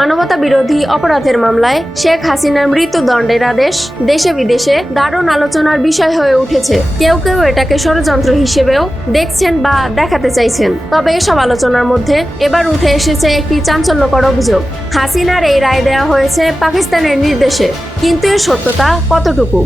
মানবতা বিরোধী অপরাধের মামলায় শেখ হাসিনার মৃত্যুদণ্ডের আদেশ দেশে বিদেশে দারুণ আলোচনার বিষয় হয়ে উঠেছে। কেউ কেউ এটাকে ষড়যন্ত্র হিসেবেও দেখছেন বা দেখাতে চাইছেন। তবে এসব আলোচনার মধ্যে এবার উঠে এসেছে একটি চাঞ্চল্যকর অভিযোগ। হাসিনার এই রায় দেওয়া হয়েছে পাকিস্তানের নির্দেশে। কিন্তু এর সত্যতা কতটুকু?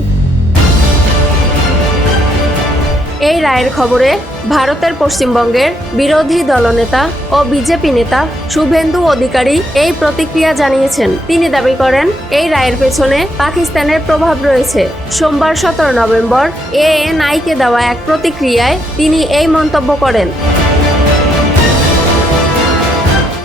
এই রায়ের খবরে ভারতের পশ্চিমবঙ্গের বিরোধী দলনেতা ও বিজেপি নেতা শুভেন্দু অধিকারী এই প্রতিক্রিয়া জানিয়েছেন। তিনি দাবি করেন, এই রায়ের পেছনে পাকিস্তানের প্রভাব রয়েছে। সোমবার সতেরো নভেম্বর এ এন আইকে দেওয়া এক প্রতিক্রিয়ায় তিনি এই মন্তব্য করেন।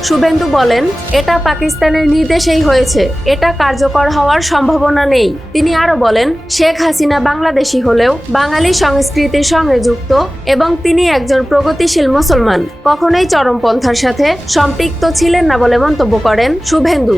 শুভেন্দু বলেন, এটা পাকিস্তানের নির্দেশেই হয়েছে। এটা কার্যকর হওয়ার সম্ভাবনা নেই। তিনি আরও বলেন, শেখ হাসিনা বাংলাদেশি হলেও বাঙালি সংস্কৃতির সঙ্গে যুক্ত এবং তিনি একজন প্রগতিশীল মুসলমান। কখনোই চরমপন্থার সাথে সম্পৃক্ত ছিলেন না বলে মন্তব্য করেন শুভেন্দু।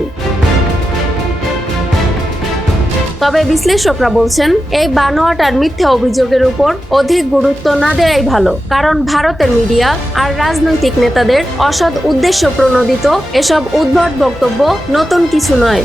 তবে বিশ্লেষকরা বলছেন, এই বানোয়াট আর মিথ্যা অভিযোগের উপর অধিক গুরুত্ব না দেওয়াই ভালো, কারণ ভারতের মিডিয়া আর রাজনৈতিক নেতাদের অসৎ উদ্দেশ্য প্রণোদিত এসব উদ্ভট বক্তব্য নতুন কিছু নয়।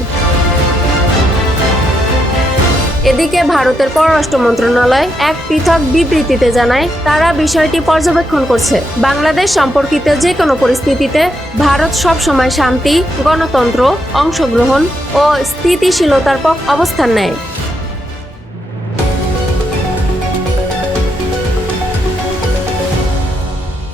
এদিকে ভারতের পররাষ্ট্র মন্ত্রণালয় এক পৃথক বিবৃতিতে জানায়, তারা বিষয়টি পর্যবেক্ষণ করছে। বাংলাদেশ সম্পর্কিত যে কোনো পরিস্থিতিতে ভারত সবসময় শান্তি, গণতন্ত্র, অংশগ্রহণ ও স্থিতিশীলতার পক্ষ অবস্থান নেয়।